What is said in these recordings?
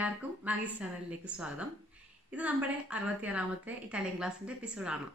എല്ലാവർക്കും മാഗീസ് ചാനലിലേക്ക് സ്വാഗതം. ഇത് നമ്മുടെ അറുപത്തിയാറാമത്തെ ഇറ്റാലിയൻ ക്ലാസ്സിന്റെ എപ്പിസോഡാണ്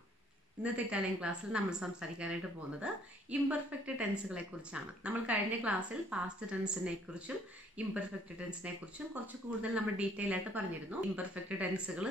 ഇന്നത്തെ ഇറ്റാലിയൻ ക്ലാസ്സിൽ നമ്മൾ സംസാരിക്കാനായിട്ട് പോകുന്നത് ഇംപെർഫെക്റ്റ് ടെൻസുകളെ കുറിച്ചാണ്. നമ്മൾ കഴിഞ്ഞ ക്ലാസ്സിൽ പാസ്റ്റ് ടെൻസിനെ കുറിച്ചും ഇംപെർഫെക്റ്റ് ടെൻസിനെ കുറിച്ചും കുറച്ച് കൂടുതൽ നമ്മൾ ഡീറ്റെയിൽ ആയിട്ട് പറഞ്ഞിരുന്നു. ഇംപെർഫെക്റ്റ് ടെൻസുകൾ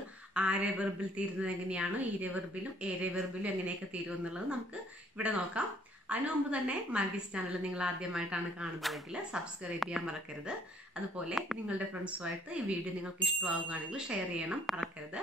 ആരെ വെർബിൽ തീരുന്നത് എങ്ങനെയാണ് ഈരെ വെർബിലും ഏരെ വെർബിലും എങ്ങനെയൊക്കെ തീരും എന്നുള്ളത് നമുക്ക് ഇവിടെ നോക്കാം. അതിനു മുമ്പ് തന്നെ മാഗീസ് ചാനൽ നിങ്ങൾ ആദ്യമായിട്ടാണ് കാണുന്നതെങ്കിൽ സബ്സ്ക്രൈബ് ചെയ്യാൻ മറക്കരുത്. അതുപോലെ നിങ്ങളുടെ ഫ്രണ്ട്സുമായിട്ട് ഈ വീഡിയോ നിങ്ങൾക്ക് ഇഷ്ടമാവുകയാണെങ്കിൽ ഷെയർ ചെയ്യണം മറക്കരുത്.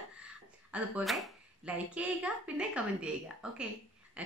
അതുപോലെ ലൈക്ക് ചെയ്യുക പിന്നെ കമന്റ് ചെയ്യുക. ഓക്കെ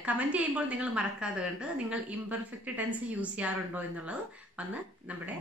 കമന്റ് ചെയ്യുമ്പോൾ നിങ്ങൾ മറക്കാതെ കണ്ട് നിങ്ങൾ ഇംപെർഫെക്റ്റ് ടെൻസ് യൂസ് ചെയ്യാറുണ്ടോ എന്നുള്ളത് വന്ന് നമ്മുടെ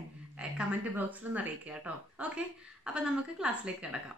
കമന്റ് ബോക്സിൽ നിന്ന് അറിയിക്കുക കേട്ടോ. ഓക്കെ അപ്പം നമുക്ക് ക്ലാസ്സിലേക്ക് കിടക്കാം.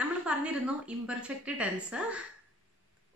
നമ്മൾ പറഞ്ഞിരുന്നു ഇംപെർഫെക്റ്റ് ടെൻസ്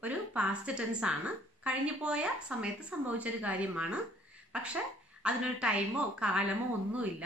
ഒരു പാസ്റ്റ് ടെൻസ് ആണ്. കഴിഞ്ഞു പോയ സമയത്ത് സംഭവിച്ചൊരു കാര്യമാണ്. പക്ഷെ അതിനൊരു ടൈമോ കാലമോ ഒന്നുമില്ല.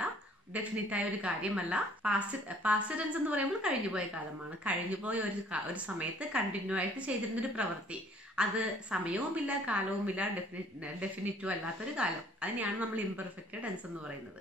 ഡെഫിനറ്റ് ആയ ഒരു കാര്യമല്ല പാസ്റ്റ് എന്ന് പറയുമ്പോൾ കഴിഞ്ഞു പോയ കാലമാണ്. കഴിഞ്ഞു പോയ ഒരു ഒരു സമയത്ത് കണ്ടിന്യൂ ആയിട്ട് ചെയ്തിരുന്നൊരു പ്രവൃത്തി. അത് സമയവുമില്ല കാലവുമില്ല ഡെഫിനറ്റ് ഡെഫിനിറ്റും അല്ലാത്തൊരു കാലം. അതിനെയാണ് നമ്മൾ ഇംപെർഫെക്റ്റ് ടെൻസ് എന്ന് പറയുന്നത്.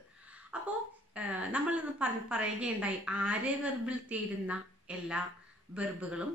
അപ്പോൾ നമ്മൾ പറയുകയുണ്ടായി ആരെ വെർബിൽ തീരുന്ന എല്ലാ വെർബുകളും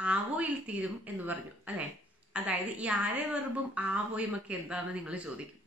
ആവോയിൽ തീരും എന്ന് പറഞ്ഞു അല്ലെ? അതായത് ഈ ആരെ വെർബും ആവോയും ഒക്കെ എന്താണെന്ന് നിങ്ങൾ ചോദിക്കും.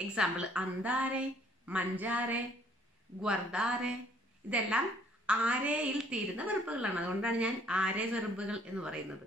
എക്സാമ്പിൾ അന്താരെ മഞ്ചാരെ ഗ്വർദാരെ ഇതെല്ലാം ആരേയിൽ തീരുന്ന വെറുപ്പുകളാണ് അതുകൊണ്ടാണ് ഞാൻ ആരെ വെറുപ്പുകൾ എന്ന് പറയുന്നത്.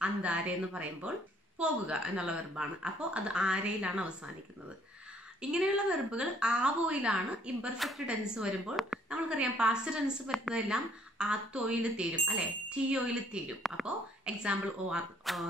അന്താരെ എന്ന് പറയുമ്പോൾ പോകുക എന്നുള്ള വെറുപ്പാണ് അപ്പോൾ അത് ആരയിലാണ് അവസാനിക്കുന്നത്. ഇങ്ങനെയുള്ള വെർബുകൾ ആവോയിലാണ് ഇമ്പർഫെക്റ്റ് ടെൻസ് വരുമ്പോൾ നമ്മൾക്കറിയാം പാസ്റ്റ് ടെൻസ് പറ്റുന്നതെല്ലാം ആത്തോയിൽ തീരും അല്ലെ? ടിയോയിൽ തീരും. അപ്പോൾ എക്സാമ്പിൾ ഓ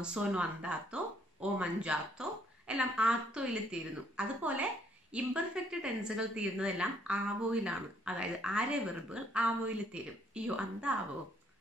സോനോ അന്താത്തോ ഓ മഞ്ചാത്തോ എല്ലാം ആത്തോയിൽ തീരുന്നു. അതുപോലെ ഇമ്പർഫെക്റ്റ് ടെൻസുകൾ തീരുന്നതെല്ലാം ആവോയിലാണ് അതായത് ആരെ വെർബുകൾ ആവോയിൽ തീരും? അയ്യോ അന്താവോ?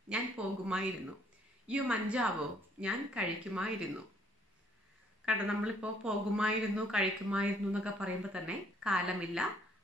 ഞാൻ പോകുമായിരുന്നു. അയ്യോ മഞ്ചാവോ? ഞാൻ കഴിക്കുമായിരുന്നു. കാരണം നമ്മളിപ്പോൾ പോകുമായിരുന്നു കഴിക്കുമായിരുന്നു എന്നൊക്കെ പറയുമ്പോൾ തന്നെ കാലമില്ല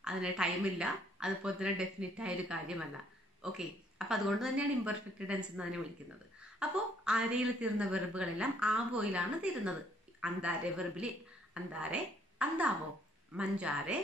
അതിന് ടൈമില്ല അതുപോലെ തന്നെ ഡെഫിനറ്റ് ആയ ഒരു കാര്യമല്ല. ഓക്കെ അപ്പൊ അതുകൊണ്ട് തന്നെയാണ് ഇമ്പർഫെക്റ്റ് ടെൻസ് എന്ന് അതിനെ വിളിക്കുന്നത്. അപ്പോൾ ആരയിൽ തീർന്ന വെർബുകളെല്ലാം ആവോയിലാണ് തീരുന്നത്. അന്താരെ വെറുബിലി അന്താരെ അന്താവോ മഞ്ചാരെ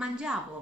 മഞ്ചാവോ.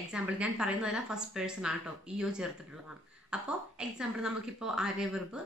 എക്സാമ്പിൾ ഞാൻ പറയുന്നതിനാ ഫസ്റ്റ് പേഴ്സൺ ആട്ടോ ഇയോ ചേർത്തിട്ടുള്ളതാണ്. അപ്പോൾ എക്സാമ്പിൾ നമുക്കിപ്പോൾ ആരെ വെർബ്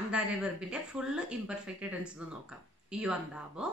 അന്താരെ വെർബിന്റെ ഫുള്ള് ഇമ്പർഫെക്റ്റ് ടെൻസ് എന്ന് നോക്കാം. ഇയോ andavo,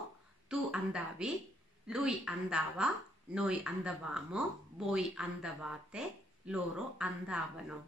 tu andavi, lui andava, noi andavamo, voi andavate, loro andavano.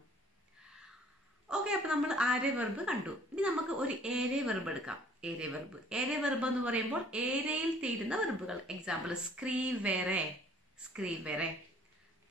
Okay അപ്പൊ നമ്മൾ ആരെ വെർബ് കണ്ടു. ഇനി നമുക്ക് ഒരു ഏരെ വെർബ് എടുക്കാം. ഏരെ വെർബ് ഏരെ വെർബ് എന്ന് പറയുമ്പോൾ ഏരയിൽ തീരുന്ന വെർബുകൾ എക്സാമ്പിൾ സ്ക്രീവെറെ. സ്ക്രീവെറെ.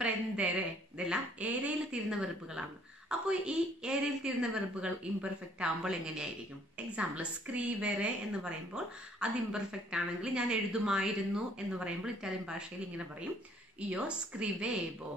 പ്രന്തരെ ഇതെല്ലാം ഏരയിൽ തീരുന്ന വെർബുകളാണ് അപ്പോൾ ഈ ഏരിയൽ തീരുന്ന വെറുപ്പുകൾ ഇംപെർഫെക്റ്റ് ആകുമ്പോൾ എങ്ങനെയായിരിക്കും? എക്സാമ്പിൾ സ്ക്രീവെറെ എന്ന് പറയുമ്പോൾ അത് ഇംപെർഫെക്റ്റ് ആണെങ്കിൽ ഞാൻ എഴുതുമായിരുന്നു എന്ന് പറയുമ്പോൾ ഇറ്റാലിയൻ ഭാഷയിൽ ഇങ്ങനെ പറയും. ഇയോ സ്ക്രിവേവോ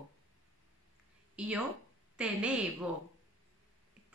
ഇയോ തെനേവോ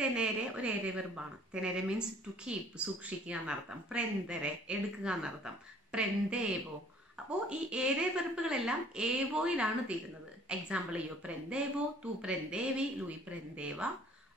തെനേരെ ഒരു ഏരിയ വെർബാണ് തെനേരെ മീൻസ് ടു കീപ്പ് സൂക്ഷിക്കുക എന്നർത്ഥം. പ്രെന്തരെ എടുക്കുക എന്നർത്ഥം. പ്രന്തേവോ അപ്പോൾ ഈ ഏതേ വെറുപ്പുകളെല്ലാം ഏവോയിലാണ് തീരുന്നത്? എക്സാമ്പിൾ യോ പ്രന്തേവോ തു പ്രന്തേവി ലൂയി പ്രന്തേവ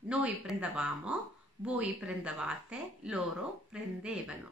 നോയി പ്രന്തവാമോ ബോയി പ്രന്തവാത്തെ ലോറോ പ്രന്തേവനോ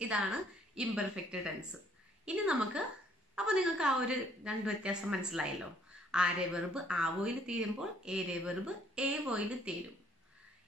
ഇതാണ് ഇംപെർഫെക്റ്റ് ടെൻസ് ഇനി നമുക്ക് അപ്പോൾ നിങ്ങൾക്ക് ആ ഒരു രണ്ട് വ്യത്യാസം മനസ്സിലായല്ലോ. ആരെ വെർബ് ആവോയിൽ തീരുമ്പോൾ ഏരെ വെർബ് ഏവോയിൽ തീരും.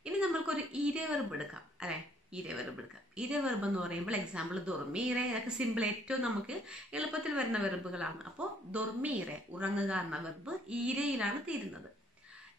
ഇനി നമ്മൾക്കൊരു ഈരെ വെറുബ് എടുക്കാം അല്ലെ? ഈരെ വെർബ് എടുക്കാം. ഈരെ വെർബ് എന്ന് പറയുമ്പോൾ എക്സാമ്പിൾ ദൊർമീറെ ഇതൊക്കെ സിമ്പിൾ ഏറ്റവും നമുക്ക് എളുപ്പത്തിൽ വരുന്ന വെർബുകളാണ് അപ്പോൾ ദൊർമീറെ ഉറങ്ങുക എന്ന വെർബ് ഈരയിലാണ് തീരുന്നത്.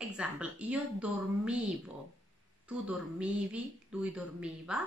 എക്സാമ്പിൾ യോ ദൊർമീവോ. തു dormivi, lui dormiva,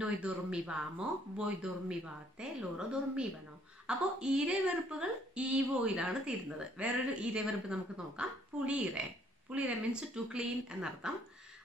നോയ് dormivamo, voi dormivate, ലോറോ dormivano. അപ്പോൾ ഈരെ വെറുപ്പുകൾ ഈവോയിലാണ് തീരുന്നത്. വേറൊരു ഈരെ വെറുപ്പ് നമുക്ക് നോക്കാം. പുളിയിറെ പുളിയിറെ മീൻസ് ടു ക്ലീൻ എന്നർത്ഥം.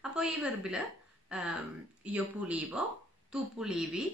അപ്പോൾ ഈ വെറുപ്പിൽ io pulivo, tu pulivi,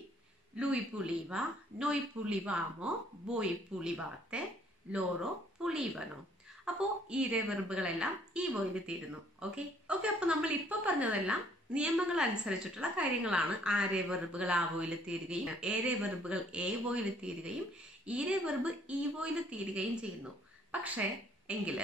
lui puliva, noi pulivamo, voi pulivate, loro pulivano. അപ്പോൾ ഈ ഇതേ വെറുബുകളെല്ലാം ഈ വോയിൽ തീരുന്നു ഓക്കെ ഓക്കെ അപ്പൊ നമ്മൾ ഇപ്പൊ പറഞ്ഞതെല്ലാം നിയമങ്ങൾ അനുസരിച്ചിട്ടുള്ള കാര്യങ്ങളാണ്. ആരേ വെറുബുകൾ ആ വോയിൽ തീരുകയും ഏരേ വെറുബുകൾ ഏ വോയിൽ തീരുകയും ഈരേ വെറുബ് ഈ വോയിൽ തീരുകയും ചെയ്യുന്നു. പക്ഷേ എങ്കിൽ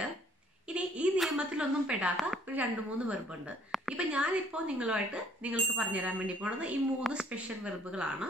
ഇനി ഈ നിയമത്തിലൊന്നും പെടാത്ത ഒരു രണ്ട് മൂന്ന് വെർബുണ്ട്. ഇപ്പൊ ഞാനിപ്പോ നിങ്ങളുമായിട്ട് നിങ്ങൾക്ക് പറഞ്ഞുതരാൻ വേണ്ടി പോണത് ഈ മൂന്ന് സ്പെഷ്യൽ വെർബുകളാണ്.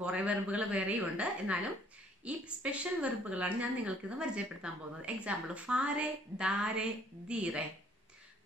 കുറെ വെർബുകൾ വേറെയും ഉണ്ട്. എന്നാലും ഈ സ്പെഷ്യൽ വെർബുകളാണ് ഞാൻ നിങ്ങൾക്ക് ഇന്ന് പരിചയപ്പെടുത്താൻ പോകുന്നത്. എക്സാമ്പിൾ ഫാരെ ദാരെ ദീറെ.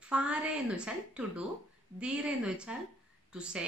ഫാരെ എന്ന് വെച്ചാൽ ടു ഡു ദീറെ എന്ന് വെച്ചാൽ ടു സേ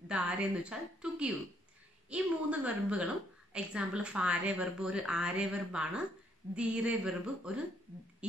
ദാരെ എന്ന് വെച്ചാൽ ടു ഗീവ് ഈ മൂന്ന് വെർബുകളും എക്സാമ്പിൾ ഫാരെ വെർബ് ഒരു ആരെ വെർബാണ്. ദീരെ വെർബ് ഒരു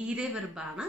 ഈരെ വെർബാണ്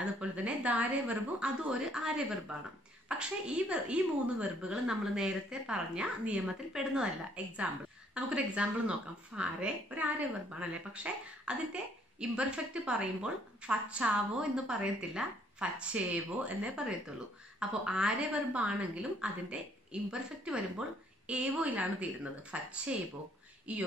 അതുപോലെ തന്നെ ദാരെ വെർബും അതും ഒരു ആരെ വെർബാണ് പക്ഷേ ഈ ഈ മൂന്ന് വെർബുകൾ നമ്മൾ നേരത്തെ പറഞ്ഞ നിയമത്തിൽ പെടുന്നതല്ല. എക്സാമ്പിൾ നമുക്കൊരു എക്സാമ്പിൾ നോക്കാം. ഫാരെ ഒരു ആരെ വെർബാണ് അല്ലേ? പക്ഷെ അതിന്റെ ഇംപെർഫെക്റ്റ് പറയുമ്പോൾ ഫച്ചാവോ എന്ന് പറയത്തില്ല. ഫച്ചേവോ എന്നേ പറയത്തുള്ളൂ. അപ്പോൾ ആരെ വെറുബാണെങ്കിലും അതിന്റെ ഇംപെർഫെക്റ്റ് വരുമ്പോൾ ഏവോയിലാണ് തീരുന്നത്. ഫച്ചേവോ ഇയോ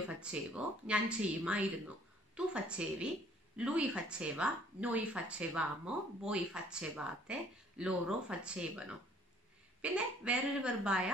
ഫച്ചേവോ ഞാൻ ചെയ്യുമായിരുന്നു. തു facevi, lui faceva, noi facevamo, voi facevate, loro facevano. പിന്നെ വേറൊരു വെർബായ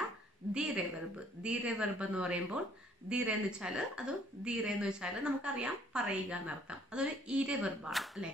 ധീരെ വെർബ് ധീരെ വെർബ് എന്ന് പറയുമ്പോൾ ധീര എന്ന് വെച്ചാൽ അത് ധീര എന്ന് വെച്ചാൽ നമുക്കറിയാം പറയുക എന്നർത്ഥം അതൊരു ഈരെ വെർബാണ് അല്ലേ?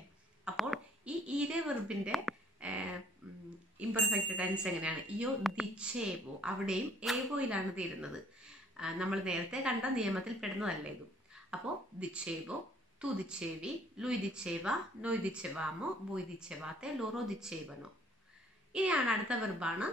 അപ്പോൾ ഈ ഈരെ വെർബിന്റെ ഇംപെർഫെക്റ്റ് ടെൻസ് എങ്ങനെയാണ്? യോ ദിച്ചേവോ അവിടെയും ഏവോയിലാണ് തീരുന്നത്. നമ്മൾ നേരത്തെ കണ്ട നിയമത്തിൽ പെടുന്നതല്ല ഇതും? അപ്പോൾ ദിച്ചേവോ തു dicevi, lui diceva, noi dicevamo, voi dicevate, loro dicevano. ഇനിയാണ് അടുത്ത വെർബാണ്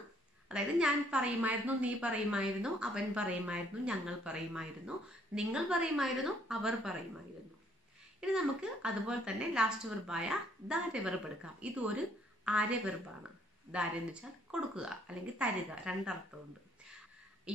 അതായത് ഞാൻ പറയുമായിരുന്നു നീ പറയുമായിരുന്നു അവൻ പറയുമായിരുന്നു ഞങ്ങൾ പറയുമായിരുന്നു നിങ്ങൾ പറയുമായിരുന്നു അവർ പറയുമായിരുന്നു ഇനി നമുക്ക് അതുപോലെ തന്നെ ലാസ്റ്റ് വെർബായ ദാര്യ വെർബ് എടുക്കാം. ഇത് ഒരു ആര്യ വെർബാണ് ദാര്യ എന്ന് വെച്ചാൽ കൊടുക്കുക അല്ലെങ്കിൽ തരിക രണ്ടർത്ഥമുണ്ട്.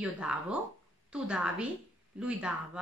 യുദാവോ ദാവോ തുദാവി ലുയ്ദാവ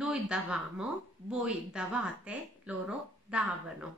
നോയ് davamo, voi davate, loro davano.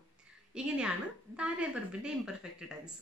ഇങ്ങനെയാണ് ദാര്യ വെർബിന്റെ ഇംപെർഫെക്റ്റ് ടെൻസ്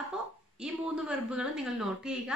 അപ്പോൾ ഈ മൂന്ന് വെർബുകൾ നിങ്ങൾ നോട്ട് ചെയ്യുക.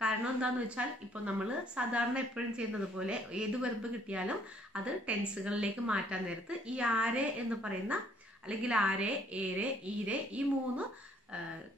കാരണം എന്താന്ന് വെച്ചാൽ ഇപ്പോൾ നമ്മൾ സാധാരണ എപ്പോഴും ചെയ്യുന്നത് പോലെ ഏത് വെർബ് കിട്ടിയാലും അത് ടെൻസുകളിലേക്ക് മാറ്റാൻ നേരത്ത് ഈ ആരെ എന്ന് പറയുന്ന അല്ലെങ്കിൽ ആരെ ഏരെ ഈരെ ഈ മൂന്ന്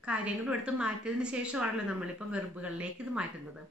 കാര്യങ്ങളും എടുത്ത് മാറ്റിയതിന് ശേഷമാണല്ലോ നമ്മളിപ്പോൾ വെർബുകളിലേക്ക് ഇത് മാറ്റുന്നത്.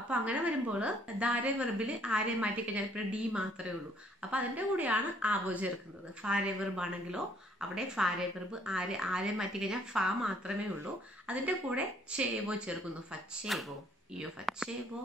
അപ്പോൾ അങ്ങനെ വരുമ്പോൾ ധാരെ വെർബിൽ ആരെ മാറ്റിക്കഴിഞ്ഞാൽ ഇപ്പോൾ ഡി മാത്രമേ ഉള്ളൂ. അപ്പോൾ അതിന്റെ കൂടെയാണ് ആവോ ചേർക്കുന്നത്. ഫാരെ വെർബ് ആണെങ്കിലോ അവിടെ ഫാരെ വെർബ് ആരെ ആരെ മാറ്റിക്കഴിഞ്ഞാൽ ഫാ മാത്രമേ ഉള്ളൂ. അതിന്റെ കൂടെ ചേവോ ചേർക്കുന്നു. ഫച്ചേവോ ഇയോ ഫച്ചേവോ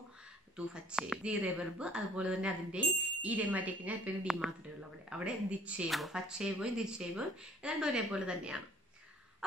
ടു ഫച്ചേ ദീറെ വെർബ് അതുപോലെ തന്നെ അതിന്റെ അതിന്റെ ഈരെ മാറ്റിക്കഴിഞ്ഞാൽ പിന്നെ ഡി മാത്രമേ ഉള്ളൂ അവിടെ. അവിടെ ദിച്ചേവോ ഫച്ചേവോയും ദിച്ചേവോയും രണ്ടും ഒരേപോലെ തന്നെയാണ്.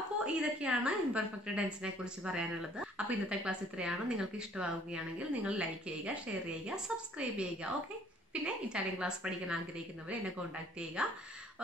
അപ്പോൾ ഇതൊക്കെയാണ് ഇംപെർഫെക്റ്റ് ടെൻസിനെ കുറിച്ച് പറയാനുള്ളത്. അപ്പോൾ ഇന്നത്തെ ക്ലാസ് ഇത്രയാണ്. നിങ്ങൾക്ക് ഇഷ്ടമാവുകയാണെങ്കിൽ നിങ്ങൾ ലൈക്ക് ചെയ്യുക ഷെയർ ചെയ്യുക സബ്സ്ക്രൈബ് ചെയ്യുക ഓക്കെ പിന്നെ ഇറ്റാലിയൻ ക്ലാസ് പഠിക്കാൻ ആഗ്രഹിക്കുന്നവർ എന്നെ കോൺടാക്ട് ചെയ്യുക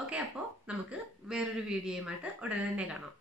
ഓക്കെ അപ്പോൾ നമുക്ക് വേറൊരു വീഡിയോയുമായിട്ട് ഉടനെ തന്നെ കാണാം.